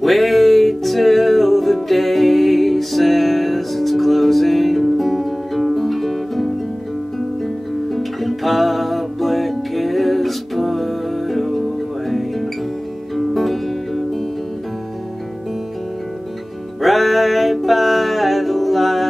Wait till the day says it's closing. The public is put away. Right by the light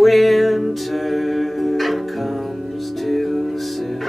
Winter comes too soon.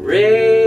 Radiators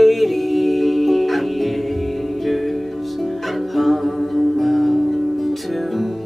hum out tune.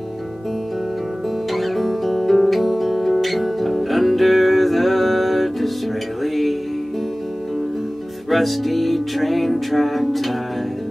Under the Disraeli with rusty train track ties.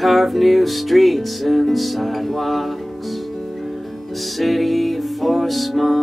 Carve new streets and sidewalks, a city for small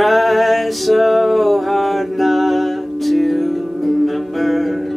Try so hard not to remember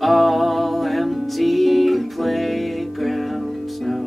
all empty playgrounds know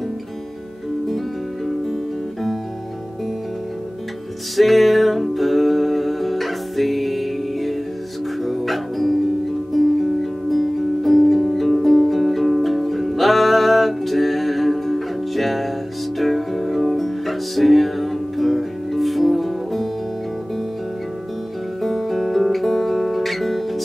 that sympathy is cruel. Reluctant jester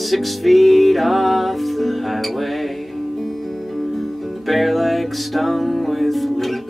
Six feet off the highway, bare legs stung with wheat.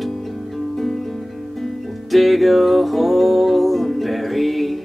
We'll dig a hole and bury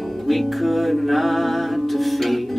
what we could not defeat.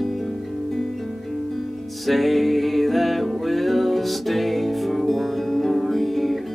Say that we'll stay for one more year.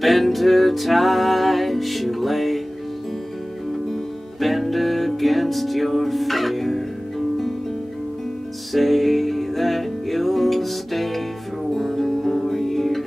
Bend to tie shoelace, Say that you'll stay for one more year.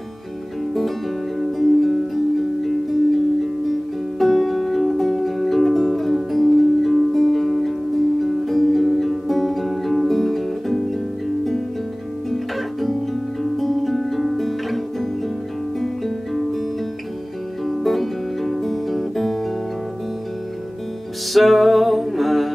So much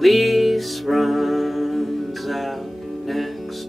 lease runs out next